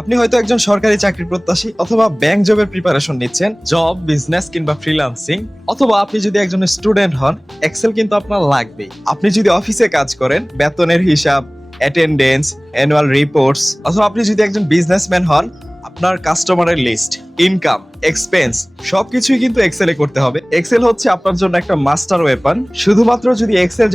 আপনি হয়তো একজন সরকারি চাকরির প্রত্যাশী অথবা ব্যাংক জবের প্রিপারেশন নিচ্ছেন জব বিজনেস কিংবা ফ্রিল্যান্সিং অথবা আপনি যদি একজন স্টুডেন্ট হন এক্সেল কিন্তু আপনার লাগবেই। আপনি যদি অফিসে কাজ করেন, বেতনের হিসাব অ্যাটেন্ডেন্স অ্যানুয়াল রিপোর্টস অথবা আপনি যদি একজন বিজনেসম্যান হন, আপনার কাস্টমারের লিস্ট ইনকাম এক্সপেন্স সবকিছুই কিন্তু এক্সেলে করতে হবে। এক্সেল হচ্ছে আপনার জন্য একটা মাস্টার ওয়েপন শুধুমাত্র যদি এক্সেল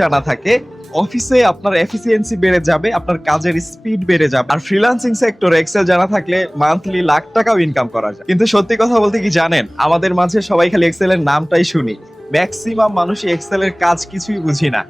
জানা থাকে অফিসে আপনার এফিসিয়েন্সি বেড়ে যাবে, আপনার কাজের স্পিড বেড়ে যাবে। আর ফ্রিল্যান্সিং সেক্টর এক্সেল জানা থাকলে মান্থলি লাখ টাকাও ইনকাম করা যায়। কিন্তু সত্যি কথা বলতে কি জানেন? আমাদের মাঝে সবাই খালি এক্সেলের নামটাই শুনি। ম্যাক্সিমাম মানুষই এক্সেলের কাজ কিছুই বুঝি না।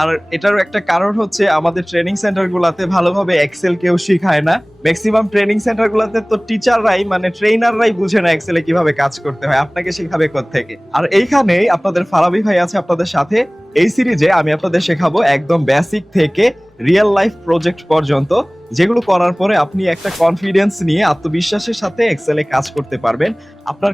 আর এটারও একটা কারণ হচ্ছে আমাদের ট্রেনিং সেন্টার গুলাতে ভালোভাবে এক্সেল কেউ শিখায় না। ম্যাক্সিমাম ট্রেনিং সেন্টার গুলাতে তো টিচাররাই মানে ট্রেনাররাই বুঝে না এক্সেলে কীভাবে কাজ করতে হয়, আপনাকে শেখাবে থেকে আর এইখানেই আপনাদের ফারাবি ভাই আছে আপনাদের সাথে। এই সিরিজে আমি আপনাদের শেখাবো একদম বেসিক থেকে রিয়েল লাইফ প্রজেক্ট পর্যন্ত, যেগুলো করার পরে আপনি একটা কনফিডেন্স নিয়ে আত্মবিশ্বাসের সাথে এক্সেলে কাজ করতে পারবেন। আপনার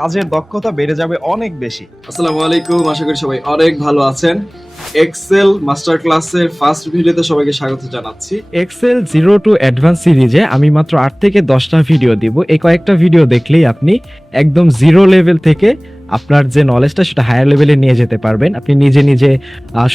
কাজের দক্ষতা বেড়ে যাবে অনেক বেশি। আসসালামু আলাইকুম, আশা করি সবাই অনেক ভালো আছেন। এক্সেল মাস্টার ক্লাসের ফার্স্ট ভিডিওতে সবাইকে স্বাগত জানাচ্ছি। এক্সেল জিরো টু অ্যাডভান্স সিরিজে আমি মাত্র আট থেকে দশটা ভিডিও দিব। এই কয়েকটা ভিডিও দেখলেই আপনি একদম জিরো লেভেল থেকে আপনার যে নলেজটা সেটা হায়ার লেভেলে নিয়ে যেতে পারবেন। আপনি নিজে নিজে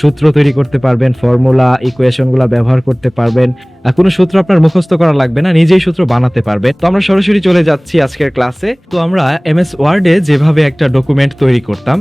সূত্র তৈরি করতে পারবেন ফর্মুলা ইকুয়েশনগুলো ব্যবহার করতে পারবেন। কোনো সূত্র আপনার মুখস্থ করা লাগবে না, নিজেই সূত্র বানাতে পারবেন। তো আমরা সরাসরি চলে যাচ্ছি আজকের ক্লাসে তো আমরা এমএস ওয়ার্ডে যেভাবে একটা ডকুমেন্ট তৈরি করতাম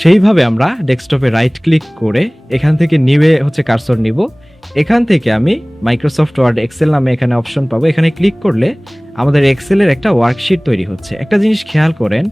সেইভাবে আমরা ডেস্কটপে রাইট ক্লিক করে এখান থেকে নিবে হচ্ছে কারসর নিব। এখান থেকে আমি মাইক্রোসফট ওয়ার্ড এক্সেল নামে এখানে অপশন পাবো। এখানে ক্লিক করলে আমাদের এক্সেলের একটা ওয়ার্কশিট তৈরি হচ্ছে। একটা জিনিস খেয়াল করেন,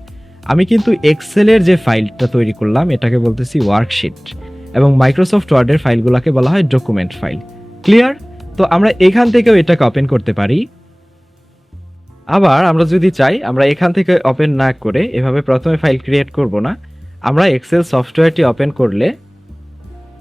আমি কিন্তু এক্সেলের যে ফাইলটা তৈরি করলাম, এটাকে বলতেছি ওয়ার্কশিট এবং মাইক্রোসফট ওয়ার্ডের ফাইলগুলোকে বলা হয় ডকুমেন্ট ফাইল ক্লিয়ার তো আমরা এখান থেকেও এটাকে ওপেন করতে পারি। আবার আমরা যদি চাই, আমরা এখান থেকে ওপেন না করে এভাবে প্রথমে ফাইল ক্রিয়েট করব না। আমরা এক্সেল সফটওয়্যারটি ওপেন করলে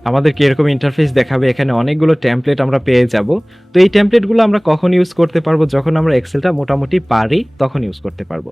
আমাদেরকে এরকম ইন্টারফেস দেখাবে। এখানে অনেকগুলো টেমপ্লেট আমরা পেয়ে যাব। তো এই টেমপ্লেটগুলো আমরা কখন ইউজ করতে পারব? যখন আমরা এক্সেলটা মোটামুটি পারি, তখন ইউজ করতে পারব।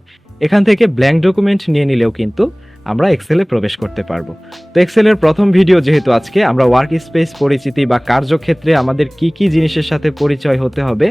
এখান থেকে ব্ল্যাঙ্ক ডকুমেন্ট নিয়ে নিলেও কিন্তু আমরা এক্সেলে প্রবেশ করতে পারব। তো এক্সেলের প্রথম ভিডিও যেহেতু আজকে, আমরা ওয়ার্ক স্পেস পরিচিতি বা কার্যক্ষেত্রে আমাদের কি কি জিনিসের সাথে পরিচয় হতে হবে,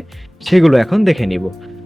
সেগুলো এখন দেখে নিব।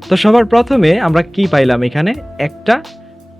তো সবার প্রথমে আমরা কি পাইলাম এখানে? একটা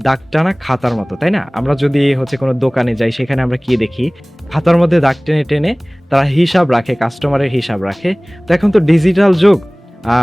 দাগ টানা খাতার মতো, তাই না? আমরা যদি হচ্ছে কোনো দোকানে যাই, সেখানে আমরা কি দেখি? খাতার মধ্যে দাগ টেনে টেনে তারা হিসাব রাখে কাস্টমারের হিসাব রাখে। তো এখন তো ডিজিটাল যুগ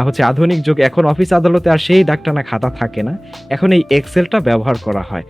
হচ্ছে আধুনিক যুগ, এখন অফিস আদালতে আর সেই দাগ টানা খাতা থাকে না। এখন এই এক্সেলটা ব্যবহার করা হয়।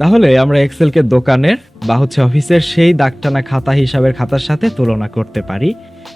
তাহলে আমরা এক্সেলকে দোকানের বা হচ্ছে অফিসের সেই দাগ টানা খাতা, হিসাবের খাতার সাথে তুলনা করতে পারি।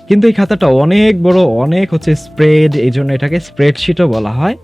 কিন্তু এই খাতাটা অনেক বড়, অনেক হচ্ছে স্প্রেড এই জন্য এটাকে স্প্রেডশিটও বলা হয়।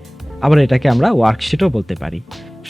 আবার এটাকে আমরা ওয়ার্কশিটও বলতে পারি।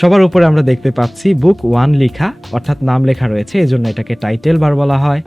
সবার উপরে আমরা দেখতে পাচ্ছি বুক ওয়ান লেখা, অর্থাৎ নাম লেখা রয়েছে এই জন্য এটাকে টাইটেল বার বলা হয়।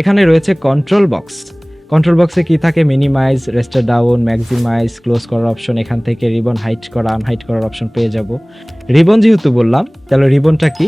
এখানে রয়েছে কন্ট্রোল বক্স কন্ট্রোল বক্সে কি থাকে? Minimize restore down maximize close করার অপশন এখান থেকে রিবন হাইট করা আনহাইট করার অপশন পেয়ে যাব। রিবন যেহেতু বললাম, তাহলে রিবনটা কি?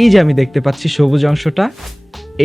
এই যে আমি দেখতে পাচ্ছি সবুজ অংশটা,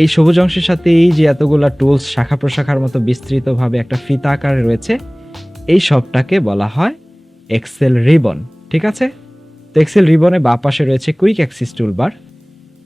এই সবুজ অংশের সাথে এই যে এতগুলা টুলস শাখা প্রশাখার মতো বিস্তৃতভাবে একটা ফিতা আকারে রয়েছে, এই সবটাকে বলা হয় এক্সেল রিবন ঠিক আছে? এক্সেল রিবনে বা পাশে রয়েছে quick access toolbar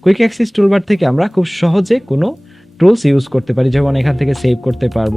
quick access toolbar থেকে আমরা খুব সহজে কোনো টুলস ইউজ করতে পারি, যেমন এখান থেকে সেভ করতে পারব।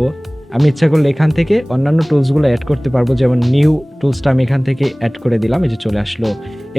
আমি ইচ্ছা করলে এখান থেকে অন্যান্য টুলসগুলো অ্যাড করতে পারব, যেমন নিউ টুলসটা আমি এখান থেকে অ্যাড করে দিলাম, এই যে চলে আসলো।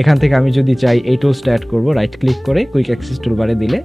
এখান থেকে আমি যদি চাই এই টুলসটা অ্যাড করব রাইট ক্লিক করে কুইক অ্যাক্সিস টুলবারে দিলে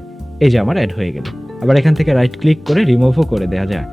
এই যে আমার অ্যাড হয়ে গেল। আবার এখান থেকে রাইট ক্লিক করে রিমুভও করে দেওয়া যায়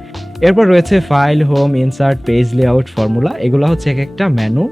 এরপর রয়েছে file home insert page layout formula এগুলো হচ্ছে এক একটা মেনু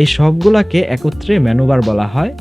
এই সবগুলাকে একত্রে মেনু বার বলা হয়।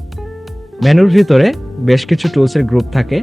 মেনুর ভিতরে বেশ কিছু টুলসের গ্রুপ থাকে।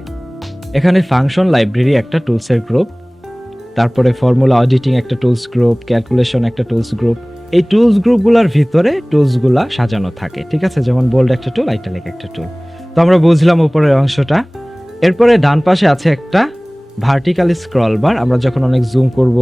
এখানে ফাংশন লাইব্রেরি একটা টুলসের গ্রুপ তারপরে ফর্মুলা অডিটিং একটা টুলস গ্রুপ ক্যালকুলেশন একটা টুলস গ্রুপ এই টুলস গ্রুপগুলোর ভিতরে টুলসগুলা সাজানো থাকে, ঠিক আছে? যেমন বোল্ড একটা টুল আইটালিক একটা টুল তো আমরা বুঝলাম উপরের অংশটা। এরপরে ডান পাশে আছে একটা ভার্টিক্যাল স্ক্রল বার আমরা যখন অনেক জুম করব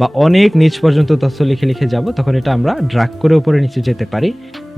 বা অনেক নিচ পর্যন্ত তথ্য লিখে লিখে যাব, তখন এটা আমরা ড্রাগ করে উপরে নিচে যেতে পারি,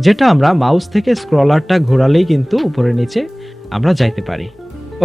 যেটা আমরা মাউস থেকে স্ক্রলারটা ঘোরালেই কিন্তু উপরে নিচে আমরা যাইতে পারি।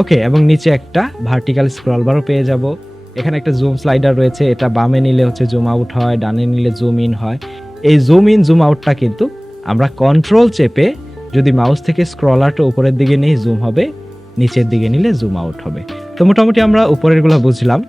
ওকে, এবং নিচে একটা ভার্টিক্যাল স্ক্রল বারও পেয়ে যাব। এখানে একটা জুম স্লাইডার রয়েছে, এটা বামে নিলে হচ্ছে জুম আউট হয়, ডানে নিলে জুম ইন হয়। এই জুম ইন জুম আউটটা কিন্তু আমরা কন্ট্রোল চেপে যদি মাউস থেকে স্ক্রলারটা উপরের দিকে নেই জুম হবে, নিচের দিকে নিলে জুম আউট হবে। তো মোটামুটি আমরা উপরেরগুলো বুঝলাম।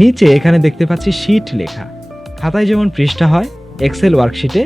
নিচে এখানে দেখতে পাচ্ছি শিট লেখা। খাতায় যেমন পৃষ্ঠা হয় এক্সেল ওয়ার্কশিটে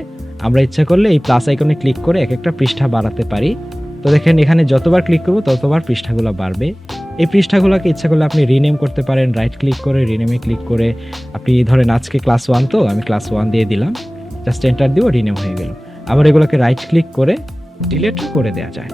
আমরা ইচ্ছা করলে এই প্লাস আইকনে ক্লিক করে এক একটা পৃষ্ঠা বাড়াতে পারি। তো দেখেন, এখানে যতবার ক্লিক করব, ততবার পৃষ্ঠাগুলো বাড়বে। এই পৃষ্ঠাগুলোকে ইচ্ছা করলে আপনি রিনেম করতে পারেন রাইট ক্লিক করে রিনেমে ক্লিক করে আপনি ধরেন আজকে ক্লাস ওয়ান তো, আমি ক্লাস ওয়ান দিয়ে দিলাম। জাস্ট এন্টার দিব রিনেম হয়ে গেল। আবার এগুলোকে রাইট ক্লিক করে ডিলেট করে দেওয়া যায়।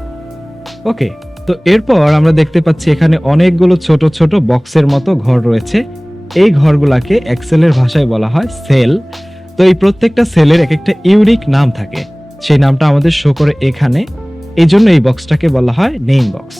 ওকে তো এরপর আমরা দেখতে পাচ্ছি এখানে অনেকগুলো ছোট ছোট বক্সের মতো ঘর রয়েছে। এই ঘরগুলাকে এক্সেলের ভাষায় বলা হয় সেল। তো এই প্রত্যেকটা সেলের এক একটা ইউনিক নাম থাকে। সেই নামটা আমাদের শো করে এখানে। এই জন্য এই বক্সটাকে বলা হয় নেম বক্স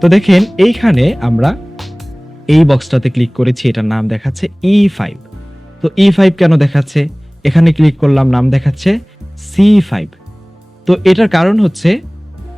তো দেখেন, এইখানে আমরা এই বক্সটাতে ক্লিক করেছি, এটার নাম দেখাচ্ছে ই ফাইভ তো ই ফাইভ কেন দেখাচ্ছে? এখানে ক্লিক করলাম, নাম দেখাচ্ছে সি ফাইভ তো এটার কারণ হচ্ছে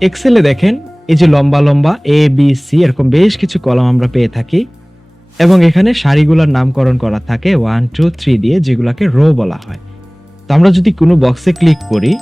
এক্সেলে দেখেন এই যে লম্বা লম্বা এ বি সি এরকম বেশ কিছু কলম আমরা পেয়ে থাকি। এবং এখানে সারিগুলোর নামকরণ করা থাকে ওয়ান টু থ্রি দিয়ে, যেগুলোকে রো বলা হয়। তো আমরা যদি কোনো বক্সে ক্লিক করি,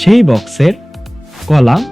সেই বক্সের কলাম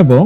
এবং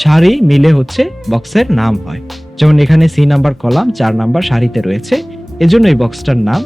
সারি মিলে হচ্ছে বক্সের নাম হয়। যেমন এখানে সি নাম্বার কলাম, চার নাম্বার সারিতে রয়েছে। এজন্য এই বক্সটার নাম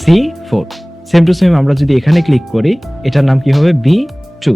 C four same to same আমরা যদি এখানে ক্লিক করি, এটার নাম কি হবে বি টু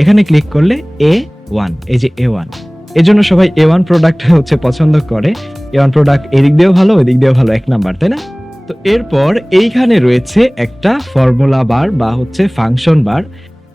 এখানে ক্লিক করলে এ ওয়ান এই যে এ ওয়ান এজন্য সবাই এ ওয়ান প্রোডাক্ট হচ্ছে পছন্দ করে। এ ওয়ান প্রোডাক্ট এদিক দিয়েও ভালো, ওদিক দিয়েও ভালো, এক নাম্বার, তাই না? তো এরপর এইখানে রয়েছে একটা ফর্মুলা বার বা হচ্ছে ফাংশন বার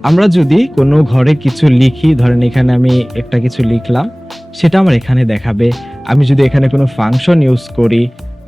আমরা যদি কোনো ঘরে কিছু লিখি, ধরেন এখানে আমি একটা কিছু লিখলাম, সেটা আমার এখানে দেখাবে। আমি যদি এখানে কোনো ফাংশন ইউজ করি,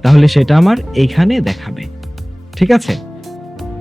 তাহলে সেটা আমার এইখানে দেখাবে। ঠিক আছে?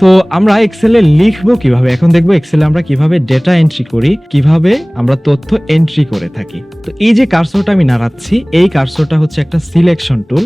তো আমরা এক্সেলে লিখব কীভাবে? এখন দেখব এক্সেলে আমরা কীভাবে ডেটা এন্ট্রি করি, কীভাবে আমরা তথ্য এন্ট্রি করে থাকি। তো এই যে কার্সরটা আমি নাড়াচ্ছি, এই কার্সরটা হচ্ছে একটা সিলেকশন টুল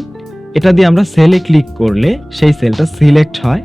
এটা দিয়ে আমরা সেলে ক্লিক করলে সেই সেলটা সিলেক্ট হয়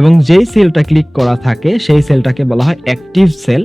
এবং যেই সেলটা ক্লিক করা থাকে, সেই সেলটাকে বলা হয় অ্যাক্টিভ সেল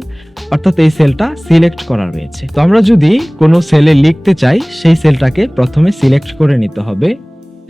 অর্থাৎ এই সেলটা সিলেক্ট করা রয়েছে। তো আমরা যদি কোনো সেলে লিখতে চাই, সেই সেলটাকে প্রথমে সিলেক্ট করে নিতে হবে।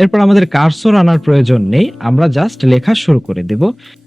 এরপর আমাদের কার্সর আনার প্রয়োজন নেই, আমরা জাস্ট লেখা শুরু করে দেব।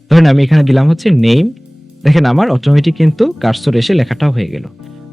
ধরেন আমি এখানে দিলাম হচ্ছে নেম দেখেন আমার অটোমেটিক কিন্তু কার্সর এসে লেখাটা হয়ে গেল।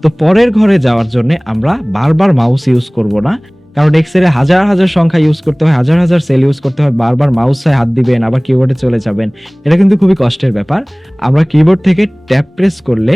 তো পরের ঘরে যাওয়ার জন্য আমরা বারবার মাউস ইউজ করব না, কারণ এক্সেলে হাজার হাজার সংখ্যা ইউজ করতে হয়, হাজার হাজার সেল ইউজ করতে হয়, বারবার মাউসে হাত দিবেন, আবার কিবোর্ডে চলে যাবেন। এটা কিন্তু খুবই কষ্টের ব্যাপার। আমরা কিবোর্ড থেকে ট্যাপ প্রেস করলে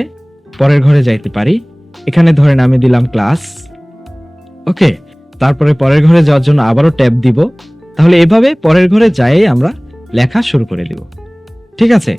পরের ঘরে যাইতে পারি। এখানে ধরেন আমি দিলাম ক্লাস ওকে তারপরে পরের ঘরে যাওয়ার জন্য আবারও ট্যাব দিব। তাহলে এভাবে পরের ঘরে যাই আমরা লেখা শুরু করে দিব ঠিক আছে?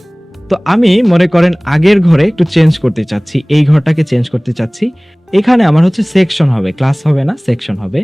তো আমি মনে করেন আগের ঘরে একটু চেঞ্জ করতে চাচ্ছি, এই ঘরটাকে চেঞ্জ করতে চাচ্ছি। এখানে আমার হচ্ছে সেকশন হবে, ক্লাস হবে না, সেকশন হবে।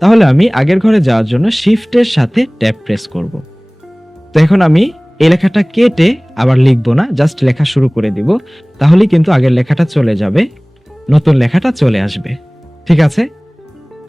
তাহলে আমি আগের ঘরে যাওয়ার জন্য শিফটের সাথে ট্যাব প্রেস করব। তো এখন আমি এই লেখাটা কেটে আবার লিখব না জাস্ট লেখা শুরু করে দিব। তাহলে কিন্তু আগের লেখাটা চলে যাবে, নতুন লেখাটা চলে আসবে। ঠিক আছে?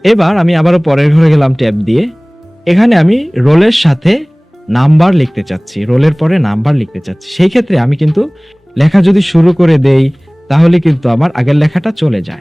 এবার আমি আবারও পরের ঘরে গেলাম ট্যাব দিয়ে। এখানে আমি রোলের সাথে নাম্বার লিখতে চাচ্ছি, রোলের পরে নাম্বার লিখতে চাচ্ছি। সেই ক্ষেত্রে আমি কিন্তু লেখা যদি শুরু করে দেই, তাহলে কিন্তু আমার আগের লেখাটা চলে যায়।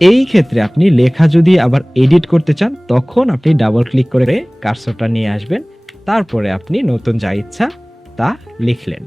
এই ক্ষেত্রে আপনি লেখা যদি আবার এডিট করতে চান, তখন আপনি ডাবল ক্লিক করে কার্সরটা নিয়ে আসবেন। তারপরে আপনি নতুন যা ইচ্ছা তা লিখলেন।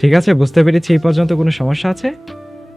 ঠিক আছে, বুঝতে পেরেছি, এই পর্যন্ত কোনো সমস্যা আছে?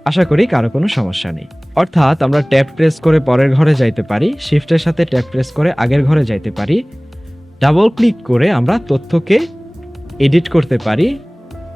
আশা করি কারও কোনো সমস্যা নেই। অর্থাৎ আমরা ট্যাপ প্রেস করে পরের ঘরে যাইতে পারি শিফটের সাথে ট্যাপ প্রেস করে আগের ঘরে যাইতে পারি ডাবল ক্লিক করে আমরা তথ্যকে এডিট করতে পারি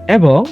এবং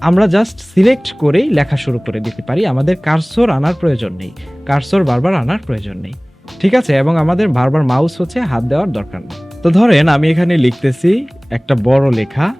আমরা জাস্ট সিলেক্ট করেই লেখা শুরু করে দিতে পারি। আমাদের কার্সর আনার প্রয়োজন নেই কার্সর বারবার আনার প্রয়োজন নেই। ঠিক আছে? এবং আমাদের বারবার মাউস হচ্ছে, হাত দেওয়ার দরকার নেই। তো ধরেন আমি এখানে লিখতেছি একটা বড় লেখা।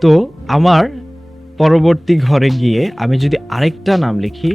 তো আমার পরবর্তী ঘরে গিয়ে আমি যদি আরেকটা নাম লিখি,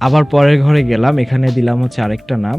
আবার পরের ঘরে গেলাম, এখানে দিলাম হচ্ছে আরেকটা নাম।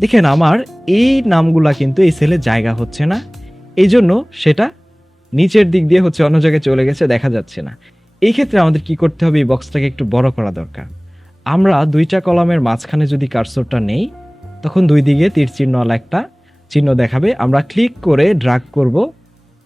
দেখেন আমার এই নামগুলা কিন্তু এই সেলে জায়গা হচ্ছে না। এই জন্য সেটা নিচের দিক দিয়ে হচ্ছে অন্য জায়গায় চলে গেছে, দেখা যাচ্ছে না। এই ক্ষেত্রে আমাদের কি করতে হবে? এই বক্সটাকে একটু বড় করা দরকার। আমরা দুইটা কলামের মাঝখানে যদি কার্সরটা নেই, তখন দুই দিকে তীর চিহ্নওয়ালা একটা চিহ্ন দেখাবে। আমরা ক্লিক করে ড্রাগ করব।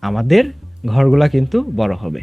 আমাদের ঘরগুলা কিন্তু বড় হবে।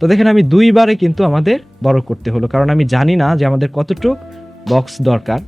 তো দেখেন আমি দুইবারে কিন্তু আমাদের বড় করতে হলো। কারণ আমি জানি না যে আমাদের কতটুক বক্স দরকার।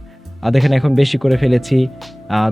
আর দেখেন এখন বেশি করে ফেলেছি।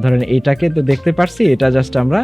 ধরেন এইটাকে তো দেখতে পারছি, এটা জাস্ট আমরা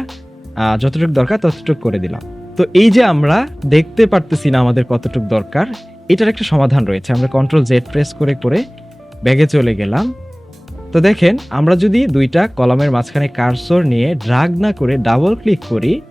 যতটুকু দরকার ততটুকু করে দিলাম। তো এই যে আমরা দেখতে পারতেছি না আমাদের কতটুকু দরকার, এটার একটা সমাধান রয়েছে। আমরা কন্ট্রোল জেড প্রেস করে করে ব্যাগে চলে গেলাম। তো দেখেন, আমরা যদি দুইটা কলামের মাঝখানে কার্সর নিয়ে ড্রাগ না করে ডাবল ক্লিক করি,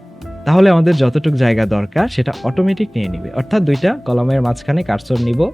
তাহলে আমাদের যতটুকু জায়গা দরকার, সেটা অটোমেটিক নিয়ে নিবে। অর্থাৎ দুইটা কলামের মাঝখানে কার্সর নিব,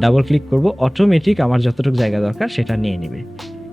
ডাবল ক্লিক করব অটোমেটিক আমার যতটুকু জায়গা দরকার, সেটা নিয়ে নিবে।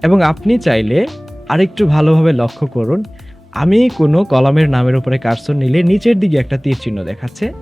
এবং আপনি চাইলে আরেকটু ভালোভাবে লক্ষ্য করুন, আমি কোনো কলামের নামের উপরে কার্সর নিলে নিচের দিকে একটা তীর চিহ্ন দেখাচ্ছে।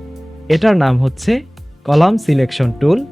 এটার নাম হচ্ছে কলাম সিলেকশন টুল।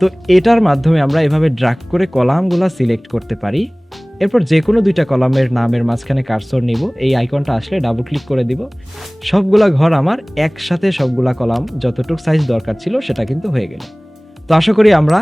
তো এটার মাধ্যমে আমরা এভাবে ড্রাগ করে কলামগুলো সিলেক্ট করতে পারি। এরপর যে কোনো দুইটা কলামের নামের মাঝখানে কার্সর নিব, এই আইকনটা আসলে ডাবল ক্লিক করে দিব। সবগুলা ঘর আমার একসাথে সবগুলা কলাম যতটুকু সাইজ দরকার ছিল সেটা কিন্তু হয়ে গেল। তো আশা করি আমরা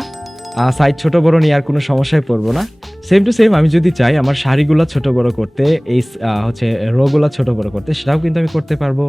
সাইজ ছোট বড় নিয়ে আর কোনো সমস্যায় পড়ব না। সেম টু সেম আমি যদি চাই আমার শাড়িগুলো ছোট বড় করতে, এই হচ্ছে রোগুলা ছোট বড় করতে, সেটাও কিন্তু আমি করতে পারব।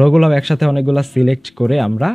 রোগুলো একসাথে অনেকগুলো সিলেক্ট করে আমরা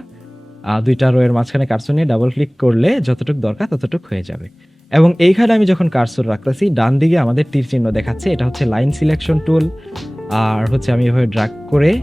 দুইটা রোয়ের মাঝখানে কার্সর নিয়ে ডাবল ক্লিক করলে যতটুক দরকার ততটুক হয়ে যাবে। এবং এইখানে আমি যখন কার্সর রাখতেছি, ডান দিকে আমাদের তীর চিহ্ন দেখাচ্ছে। এটা হচ্ছে লাইন সিলেকশন টুল আর হচ্ছে আমি এভাবে ড্রাগ করে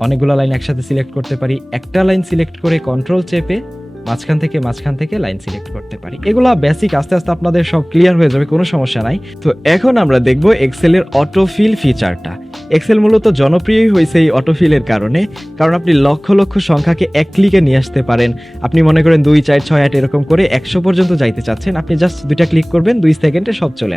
অনেকগুলো লাইন একসাথে সিলেক্ট করতে পারি। একটা লাইন সিলেক্ট করে কন্ট্রোল চেপে মাঝখান থেকে মাঝখান থেকে লাইন সিলেক্ট করতে পারি। এগুলো বেসিক আস্তে আস্তে আপনাদের সব ক্লিয়ার হয়ে যাবে, কোনো সমস্যা নাই। তো এখন আমরা দেখব এক্সেলের অটোফিল ফিচারটা এক্সেল মূলত জনপ্রিয়ই হয়েছে এই অটোফিলের কারণে, কারণ আপনি লক্ষ লক্ষ সংখ্যাকে এক ক্লিকে নিয়ে আসতে পারেন। আপনি মনে করেন দুই, চার, ছয়, আট এরকম করে একশো পর্যন্ত যাইতে চাচ্ছেন, আপনি জাস্ট দুইটা ক্লিক করবেন, দুই সেকেন্ডে সব চলে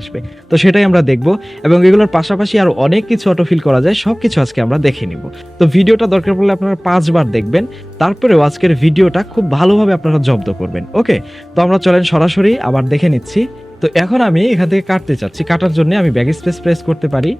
আসবে। তো সেটাই আমরা দেখব, এবং এগুলোর পাশাপাশি আরও অনেক কিছু অটোফিল করা যায় সব কিছু আজকে আমরা দেখে নিব। তো ভিডিওটা দরকার পড়লে আপনারা পাঁচবার দেখবেন। তারপরেও আজকের ভিডিওটা খুব ভালোভাবে আপনারা জব্দ করবেন। ওকে, তো আমরা চলেন সরাসরি, আবার দেখে নিচ্ছি। তো এখন আমি এখান থেকে কাটতে চাচ্ছি। কাটার জন্য আমি ব্যাগ স্পেস প্রেস করতে পারি।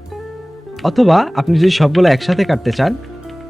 অথবা আপনি যদি সবগুলো একসাথে কাটতে চান,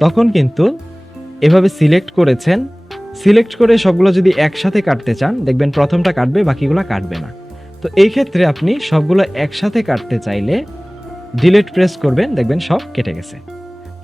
তখন কিন্তু এভাবে সিলেক্ট করেছেন। সিলেক্ট করে সবগুলো যদি একসাথে কাটতে চান, দেখবেন প্রথমটা কাটবে, বাকিগুলো কাটবে না। তো এই ক্ষেত্রে আপনি সবগুলো একসাথে কাটতে চাইলে, ডিলেট প্রেস করবেন, দেখবেন সব কেটে গেছে।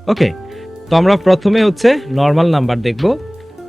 ওকে তো আমরা প্রথমে হচ্ছে নর্মাল নাম্বার দেখব।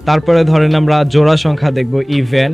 তারপরে ধরেন আমরা জোড়া সংখ্যা দেখব ইভেন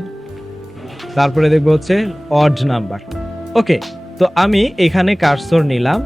তারপরে দেখব হচ্ছে অড নাম্বার ওকে তো আমি এখানে কার্সর নিলাম।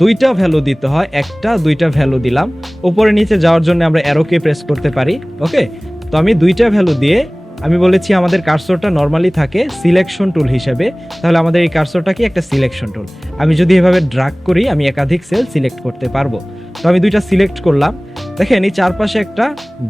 দুইটা ভ্যালু দিতে হয়, একটা, দুইটা ভ্যালু দিলাম। উপরে নিচে যাওয়ার জন্য আমরা অ্যারোকে প্রেস করতে পারি। ওকে তো আমি দুইটা ভ্যালু দিয়ে আমি বলেছি আমাদের কার্সরটা নর্মালি থাকে সিলেকশন টুল হিসেবে। তাহলে আমাদের এই কার্সরটা কি? একটা সিলেকশন টুল আমি যদি এভাবে ড্রাগ করি, আমি একাধিক সেল সিলেক্ট করতে পারব। তো আমি দুইটা সিলেক্ট করলাম। দেখেন, এই চারপাশে একটা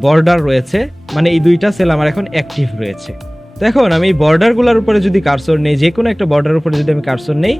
বর্ডার রয়েছে মানে এই দুইটা সেল আমার এখন অ্যাক্টিভ রয়েছে। তো এখন আমি বর্ডারগুলোর উপরে যদি কার্সর নেই, যে কোনো একটা বর্ডার উপরে যদি আমি কার্সর নেই,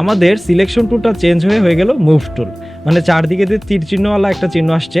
আমাদের সিলেকশন টুলটা চেঞ্জ হয়ে হয়ে গেল মুভ টুল মানে চারদিকে যে তীর চিহ্নওয়ালা একটা চিহ্ন আসছে,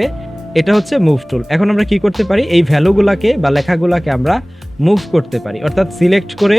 এটা হচ্ছে মুভ টুল এখন আমরা কি করতে পারি? এই ভ্যালুগুলাকে বা লেখাগুলাকে আমরা মুভ করতে পারি। অর্থাৎ সিলেক্ট করে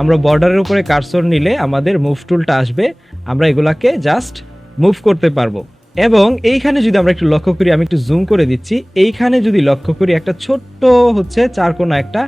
আমরা বর্ডারের উপরে কার্সর নিলে আমাদের মুভ টুলটা আসবে, আমরা এগুলাকে জাস্ট মুভ করতে পারব। এবং এইখানে যদি আমরা একটু লক্ষ্য করি, আমি একটু জুম করে দিচ্ছি। এইখানে যদি লক্ষ্য করি, একটা ছোট্ট হচ্ছে চার কোনা একটা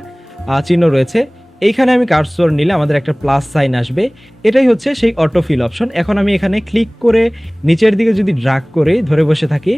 চিহ্ন রয়েছে। এইখানে আমি কার্সর নিলে আমাদের একটা প্লাস সাইন আসবে। এটাই হচ্ছে সেই অটোফিল অপশন এখন আমি এখানে ক্লিক করে নিচের দিকে যদি ড্রাগ করে ধরে বসে থাকি,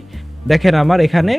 দেখেন আমার এখানে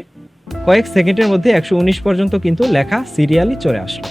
কয়েক সেকেন্ডের মধ্যে একশো উনিশ পর্যন্ত কিন্তু লেখা সিরিয়ালি চলে আসলো।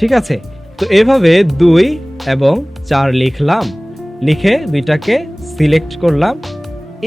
ঠিক আছে? তো এভাবে দুই এবং চার লিখলাম। লিখে দুইটাকে সিলেক্ট করলাম।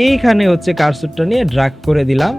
এইখানে হচ্ছে কার্সরটা নিয়ে ড্রাগ করে দিলাম।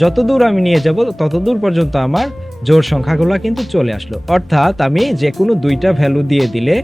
যত দূর আমি নিয়ে যাব তত দূর পর্যন্ত আমার জোর সংখ্যাগুলো কিন্তু চলে আসলো। অর্থাৎ আমি যে কোনো দুইটা ভ্যালু দিয়ে দিলে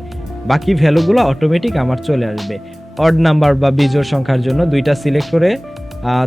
বাকি ভ্যালুগুলো অটোমেটিক আমার চলে আসবে। অড নাম্বার বা বিজোড় সংখ্যার জন্য দুইটা সিলেক্ট করে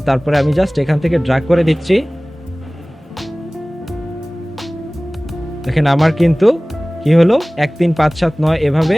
তারপরে আমি জাস্ট এখান থেকে ড্রাগ করে দিচ্ছি। দেখেন আমার কিন্তু কি হলো? এক তিন পাঁচ সাত নয় এভাবে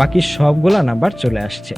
বাকি সবগুলা নাম্বার চলে আসছে।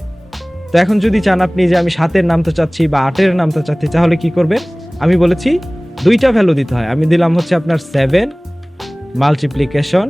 তো এখন যদি চান আপনি যে আমি সাতের নাম তো চাচ্ছি বা আটের নাম তো চাচ্ছি, তাহলে কি করবেন? আমি বলেছি দুইটা ভ্যালু দিতে হয়। আমি দিলাম হচ্ছে আপনার সেভেন মাল্টিপ্লিকেশন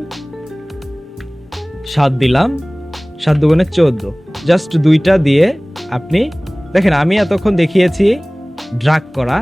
সাত দিলাম, সাত দুগুণে চোদ্দ। জাস্ট দুইটা দিয়ে আপনি, দেখেন আমি এতক্ষণ দেখিয়েছি ড্রাগ করা।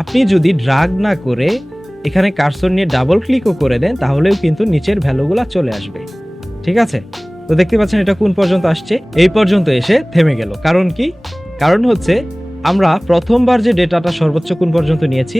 আপনি যদি ড্রাগ না করে এখানে কার্সর নিয়ে ডাবল ক্লিকও করে দেন, তাহলেও কিন্তু নিচের ভ্যালুগুলো চলে আসবে। ঠিক আছে? তো দেখতে পাচ্ছেন এটা কোন পর্যন্ত আসছে? এই পর্যন্ত এসে থেমে গেল। কারণ কি? কারণ হচ্ছে, আমরা প্রথমবার যে ডেটাটা সর্বোচ্চ কোন পর্যন্ত নিয়েছি,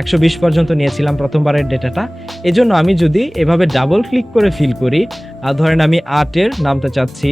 একশো বিশ পর্যন্ত নিয়েছিলাম প্রথমবারের ডেটাটা। এজন্য আমি যদি এভাবে ডাবল ক্লিক করে ফিল করি, আর ধরেন আমি আটের নামতে চাচ্ছি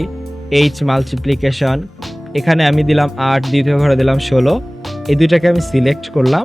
এইচ মাল্টিপ্লিকেশন এখানে আমি দিলাম আট, দ্বিতীয় ঘরে দিলাম ষোলো, এই দুইটাকে আমি সিলেক্ট করলাম।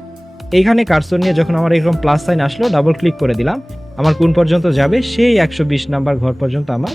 এইখানে কার্সর নিয়ে যখন আমার এরকম প্লাস সাইন আসলো ডাবল ক্লিক করে দিলাম, আমার কোন পর্যন্ত যাবে, সেই একশো বিশ নাম্বার ঘর পর্যন্ত আমার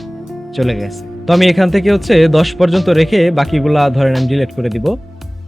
চলে গেছে। তো আমি এখান থেকে হচ্ছে দশ পর্যন্ত রেখে বাকিগুলা ধরেন আমি ডিলেট করে দিব।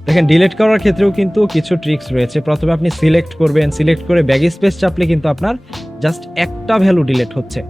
দেখেন ডিলেট করার ক্ষেত্রেও কিন্তু কিছু ট্রিক্স রয়েছে। প্রথমে আপনি সিলেক্ট করবেন। সিলেক্ট করে ব্যাগ স্পেস চাপলে কিন্তু আপনার জাস্ট একটা ভ্যালু ডিলেট হচ্ছে।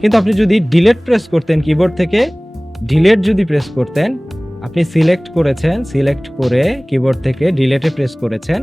কিন্তু আপনি যদি ডিলেট প্রেস করতেন কিবোর্ড থেকে ডিলেট যদি প্রেস করতেন, আপনি সিলেক্ট করেছেন সিলেক্ট করে কিবোর্ড থেকে ডিলেটে প্রেস করেছেন,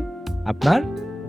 আপনার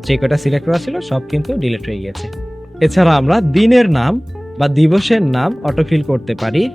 যে কটা সিলেক্ট করা ছিল সব কিন্তু ডিলেট হয়ে গেছে। এছাড়া আমরা দিনের নাম বা দিবসের নাম অটোফিল করতে পারি।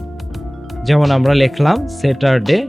যেমন আমরা লিখলাম স্যাটারডে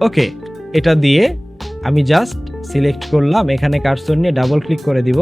ওকে এটা দিয়ে আমি জাস্ট সিলেক্ট করলাম, এখানে কার্সর নিয়ে ডাবল ক্লিক করে দিব।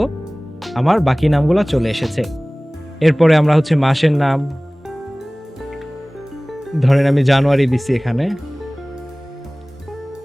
আমার বাকি নামগুলো চলে এসেছে। এরপরে আমরা হচ্ছে মাসের নাম। ধরেন আমি জানুয়ারি দিছি এখানে।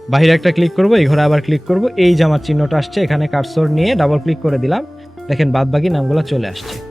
বাইরে একটা ক্লিক করব, এই ঘরে আবার ক্লিক করব, এই যে আমার চিহ্নটা আসছে, এখানে কার্সর নিয়ে ডাবল ক্লিক করে দিলাম। দেখেন বাদ বাকি নামগুলো চলে আসছে।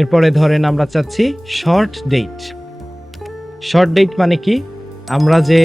এরপরে ধরেন আমরা চাচ্ছি শর্ট ডেট শর্ট ডেট মানে কি? আমরা যে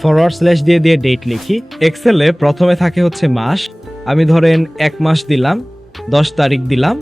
ফরওয়ার্ড স্ল্যাশ দিয়ে দিয়ে ডেট লিখি এক্সেলে প্রথমে থাকে হচ্ছে মাস, আমি ধরেন এক মাস দিলাম, দশ তারিখ দিলাম,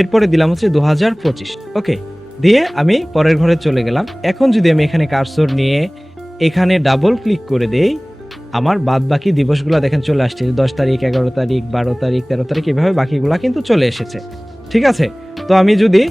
এরপরে দিলাম হচ্ছে দু হাজার পঁচিশ। ওকে দিয়ে আমি পরের ঘরে চলে গেলাম। এখন যদি আমি এখানে কার্সর নিয়ে এখানে ডাবল ক্লিক করে দেই, আমার বাদ বাকি দিবসগুলো দেখেন চলে আসছে, দশ তারিখ, এগারো তারিখ, বারো তারিখ, তেরো তারিখ, এভাবে বাকিগুলা কিন্তু চলে এসেছে। ঠিক আছে? তো আমি যদি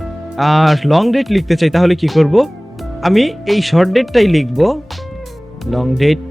লং ডেট লিখতে চাই, তাহলে কি করব? আমি এই শর্ট ডেটটাই লিখব। লং ডেট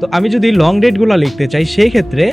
তো আমি যদি লং ডেটগুলো লিখতে চাই, সেই ক্ষেত্রে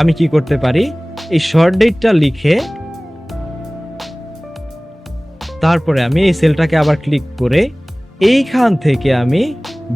আমি কি করতে পারি? এই শর্ট ডেটটা লিখে, তারপরে আমি এই সেলটাকে আবার ক্লিক করে, এইখান থেকে আমি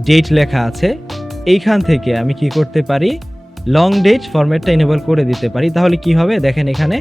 ডেট লেখা আছে, এইখান থেকে আমি কি করতে পারি? লং ডেট ফরম্যাটটা এনেবল করে দিতে পারি। তাহলে কি হবে? দেখেন এখানে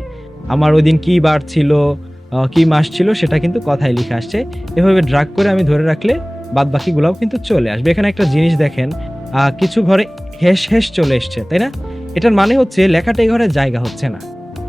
আমার ওই দিন কী বার ছিল কি মাস ছিল সেটা কিন্তু কথায় লিখে আসছে। এভাবে ড্রাগ করে আমি ধরে রাখলে বাদ বাকিগুলোও কিন্তু চলে আসবে। এখানে একটা জিনিস দেখেন কিছু ঘরে হেস হেস চলে এসছে, তাই না? এটার মানে হচ্ছে লেখাটা এই ঘরে জায়গা হচ্ছে না।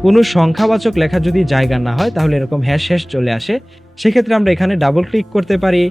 কোনো সংখ্যাবাচক লেখা যদি জায়গা না হয়, তাহলে এরকম হ্যাশ হ্যাশ চলে আসে। সেক্ষেত্রে আমরা এখানে ডাবল ক্লিক করতে পারি,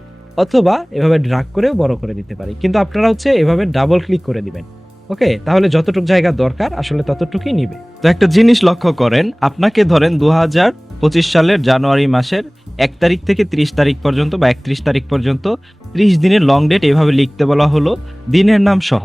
অথবা এভাবে ড্রাগ করেও বড় করে দিতে পারি। কিন্তু আপনারা হচ্ছে এভাবে ডাবল ক্লিক করে দিবেন। ওকে, তাহলে যতটুকু জায়গা দরকার, আসলে ততটুকুই নিবে। তো একটা জিনিস লক্ষ্য করেন, আপনাকে ধরেন দু হাজার পঁচিশ সালের জানুয়ারি মাসের এক তারিখ থেকে ত্রিশ তারিখ পর্যন্ত বা একত্রিশ তারিখ পর্যন্ত ত্রিশ দিনের লং ডেট এভাবে লিখতে বলা হলো, দিনের নাম সহ।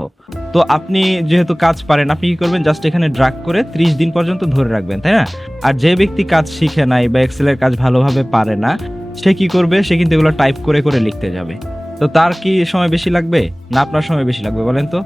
তো আপনি যেহেতু কাজ পারেন, আপনি কি করবেন জাস্ট এখানে ড্রাগ করে ত্রিশ দিন পর্যন্ত ধরে রাখবেন, তাই না? আর যে ব্যক্তি কাজ শিখে নাই বা এক্সেলের কাজ ভালোভাবে পারে না, সে কি করবে? সে কিন্তু এগুলো টাইপ করে করে লিখতে যাবে। তো তার কি সময় বেশি লাগবে? না আপনার সময় বেশি লাগবে বলেন তো?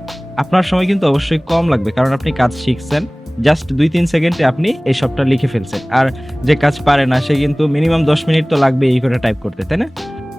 আপনার সময় কিন্তু অবশ্যই কম লাগবে, কারণ আপনি কাজ শিখছেন। জাস্ট দুই তিন সেকেন্ডে আপনি এই সবটা লিখে ফেলছেন। আর যে কাজ পারে না, সে কিন্তু মিনিমাম দশ মিনিট তো লাগবে এই করে টাইপ করতে, তাই না?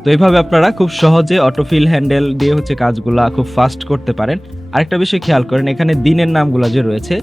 তো এইভাবে আপনারা খুব সহজে অটোফিল হ্যান্ডেল দিয়ে হচ্ছে কাজগুলা খুব ফাস্ট করতে পারেন। আরেকটা বিষয় খেয়াল করেন, এখানে দিনের নামগুলো যে রয়েছে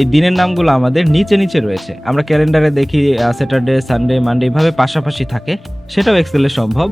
এই দিনের নামগুলো আমাদের নিচে নিচে রয়েছে। আমরা ক্যালেন্ডারে দেখি স্যাটারডে সানডে মানডে এইভাবে পাশাপাশি থাকে। সেটাও এক্সেলে সম্ভব।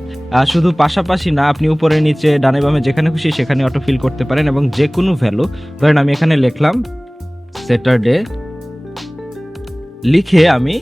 শুধু পাশাপাশি না, আপনি উপরে, নিচে, ডানে, বামে যেখানে খুশি সেখানে অটো ফিল করতে পারেন এবং যে কোনো ভ্যালু ধরেন আমি এখানে লিখলাম স্যাটারডে লিখে আমি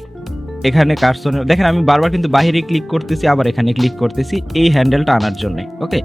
এখানে কার্সনে দেখেন আমি বারবার কিন্তু বাইরে ক্লিক করতেছি, আবার এখানে ক্লিক করতেছি, এই হ্যান্ডেলটা আনার জন্য ওকে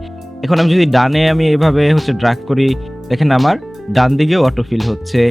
এখন আমি যদি ডানে আমি এভাবে হচ্ছে ড্রাগ করি, দেখেন আমার ডান দিকেও অটোফিল হচ্ছে।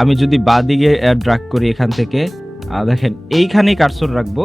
আমি যদি বা দিকে ড্রাগ করি এখান থেকে দেখেন, এইখানেই কার্সর রাখব,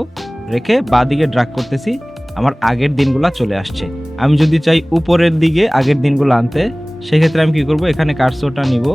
রেখে বা দিকে ড্রাগ করতেছি, আমার আগের দিনগুলো চলে আসছে। আমি যদি চাই উপরের দিকে আগের দিনগুলো আনতে, সেক্ষেত্রে আমি কি করব? এখানে কার্সরটা নিব,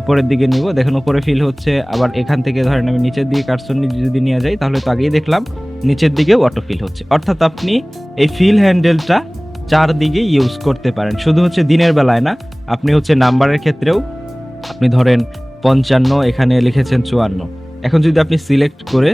উপরের দিকে নিব। দেখেন, উপরে ফিল হচ্ছে, আবার এখান থেকে ধরেন আমি নিচের দিকে কার্সর যদি নিয়ে যাই, তাহলে তো আগেই দেখলাম, নিচের দিকে অটো ফিল হচ্ছে। অর্থাৎ আপনি এই ফিল হ্যান্ডেলটা চারদিকে ইউজ করতে পারেন। শুধু হচ্ছে দিনের বেলায় না আপনি হচ্ছে নাম্বারের ক্ষেত্রেও আপনি ধরেন পঞ্চান্ন, এখানে লিখেছেন চুয়ান্ন। এখন যদি আপনি সিলেক্ট করে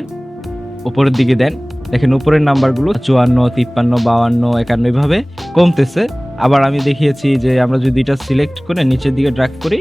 উপরের দিকে দেন, দেখেন উপরের নাম্বারগুলো চুয়ান্ন, তিপ্পান্ন বাউান্ন একান্ন এইভাবে কমতেছে। আবার আমি দেখিয়েছি যে আমরা যদি এটা সিলেক্ট করে নিচের দিকে ড্রাগ করি,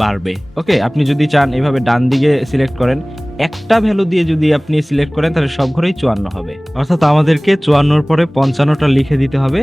বাড়বে। ওকে, আপনি যদি চান এভাবে ডান দিকে সিলেক্ট করেন একটা ভ্যালু দিয়ে যদি আপনি সিলেক্ট করেন, তাহলে সব ঘরেই চুয়ান্ন হবে। অর্থাৎ আমাদেরকে চুয়ান্নর পরে পঞ্চান্নটা লিখে দিতে হবে।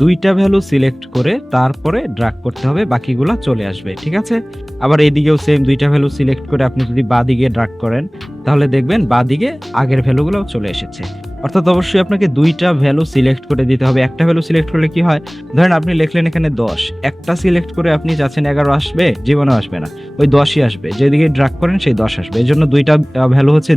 দুইটা ভ্যালু সিলেক্ট করে তারপরে ড্রাগ করতে হবে, বাকিগুলো চলে আসবে, ঠিক আছে? আবার এদিকেও সেম দুইটা ভ্যালু সিলেক্ট করে আপনি যদি বাদিকে ড্রাগ করেন, তাহলে দেখবেন বাদিকে আগের ভ্যালুগুলোও চলে এসেছে। অর্থাৎ অবশ্যই আপনাকে দুইটা ভ্যালু সিলেক্ট করে দিতে হবে। একটা ভ্যালু সিলেক্ট করলে কি হয়? ধরেন আপনি লিখলেন এখানে দশ। একটা সিলেক্ট করে আপনি চাচ্ছেন এগারো আসবে, জীবনেও আসবে না। ওই দশই আসবে। যেদিকে ড্রাগ করেন সেই দশ আসবে। এই জন্য দুইটা ভ্যালু হচ্ছে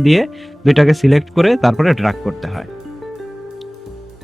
দিয়ে দুইটাকে সিলেক্ট করে তারপরে ড্রাগ করতে হয়।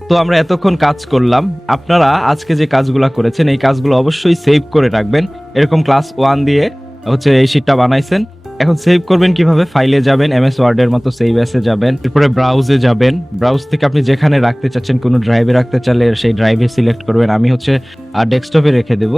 তো আমরা এতক্ষণ কাজ করলাম। আপনারা আজকে যে কাজগুলো করেছেন, এই কাজগুলো অবশ্যই সেভ করে রাখবেন। এরকম ক্লাস ওয়ান দিয়ে হচ্ছে এই শিটটা বানাইছেন। এখন সেভ করবেন কীভাবে? ফাইলে যাবেন এমএস ওয়ার্ডের মতো সেভ এসে যাবেন, এরপরে ব্রাউজে যাবেন। ব্রাউজ থেকে আপনি যেখানে রাখতে চাচ্ছেন, কোনো ড্রাইভে রাখতে চাইলে সেই ড্রাইভে সিলেক্ট করবেন। আমি হচ্ছে আর ডেস্কটপে রেখে দেব।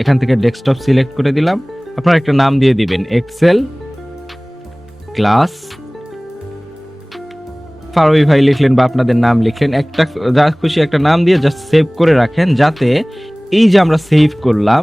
এখান থেকে ডেস্কটপ সিলেক্ট করে দিলাম। আপনারা একটা নাম দিয়ে দিবেন এক্সেল ক্লাস ফারোই ভাই লিখলেন বা আপনাদের নাম লিখলেন। একটা, যা খুশি একটা নাম দিয়ে জাস্ট সেভ করে রাখেন, যাতে এই যে আমরা সেভ করলাম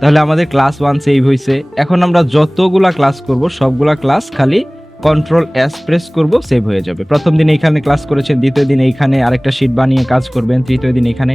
তাহলে আমাদের ক্লাস ওয়ান সেভ হয়েছে এখন আমরা যতগুলা ক্লাস করব, সবগুলা ক্লাস খালি কন্ট্রোল এস প্রেস করব সেভ হয়ে যাবে। প্রথম দিন এইখানে ক্লাস করেছেন, দ্বিতীয় দিন এইখানে আরেকটা শিট বানিয়ে কাজ করবেন, তৃতীয় দিন এখানে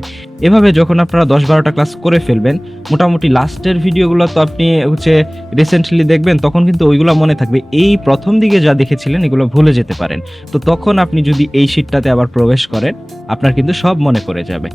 এভাবে যখন আপনারা দশ বারোটা ক্লাস করে ফেলবেন, মোটামুটি লাস্টের ভিডিওগুলো তো আপনি হচ্ছে রিসেন্টলি দেখবেন, তখন কিন্তু ওইগুলো মনে থাকবে। এই প্রথম দিকে যা দেখেছিলেন, এগুলো ভুলে যেতে পারেন। তো তখন আপনি যদি এই শিটটাতে আবার প্রবেশ করেন, আপনার কিন্তু সব মনে পড়ে যাবে।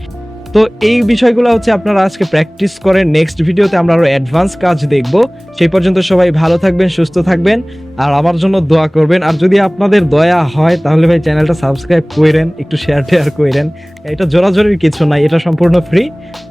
তো এই বিষয়গুলো হচ্ছে আপনারা আজকে প্র্যাকটিস করেন। নেক্সট ভিডিওতে আমরা আরও অ্যাডভান্স কাজ দেখব। সেই পর্যন্ত সবাই ভালো থাকবেন, সুস্থ থাকবেন আর আমার জন্য দোয়া করবেন। আর যদি আপনাদের দয়া হয়, তাহলে ভাই চ্যানেলটা সাবস্ক্রাইব করেন, একটু শেয়ার টেয়ার করেন। এটা জোরাজোরির কিছু নাই, এটা সম্পূর্ণ ফ্রি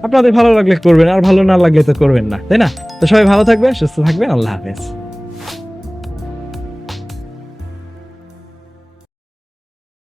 আপনাদের ভালো লাগলে করবেন, আর ভালো না লাগলে তো করবেন না, তাই না? তো সবাই ভালো থাকবেন, সুস্থ থাকবেন, আল্লাহ হাফেজ।